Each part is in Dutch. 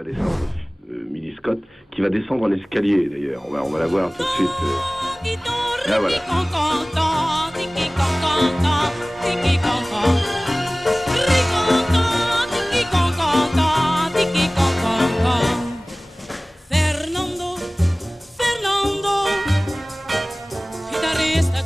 va descendre, euh, Millie Scott, qui va descendre en escalier d'ailleurs. On va, on va la voir tout de suite. euh. Voilà.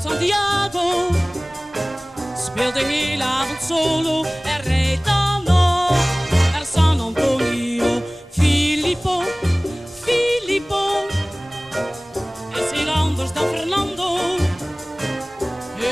Santiago, avond solo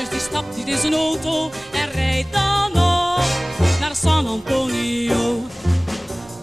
Die stapt in zijn auto en rijdt dan nog naar San Antonio.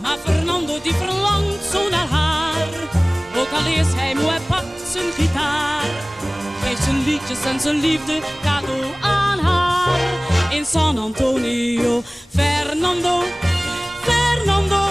Maar Fernando die verlangt zo naar haar. Ook al is hij moe, hij pakt zijn gitaar. Geeft zijn liedjes en zijn liefde cadeau aan haar. In San Antonio, Fernando, Fernando.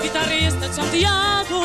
Gitarist uit Santiago.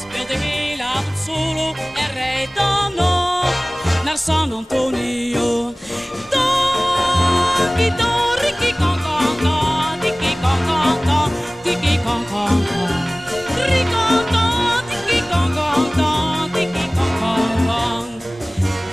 Speelt de hele avond solo en rijdt dan San Antonio.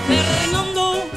Fernando,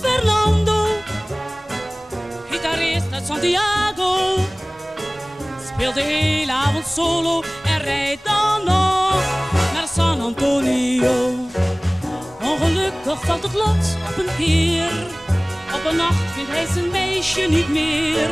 Fernando, gitarist uit Santiago. Avond solo en Ongelukkig valt het lot op een keer. Op een nacht vindt hij zijn meisje niet meer.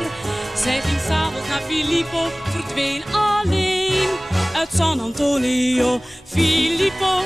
Zij ging s'avonds naar Filippo, verdween alleen uit San Antonio. Filippo,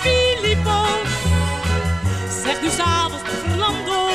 Filippo, zegt nu s'avonds tot Fernando.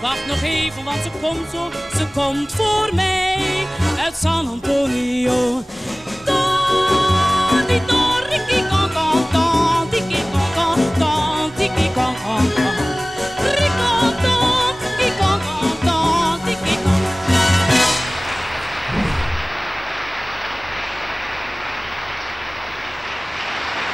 Wacht nog even, want ze komt zo, ze komt voor mij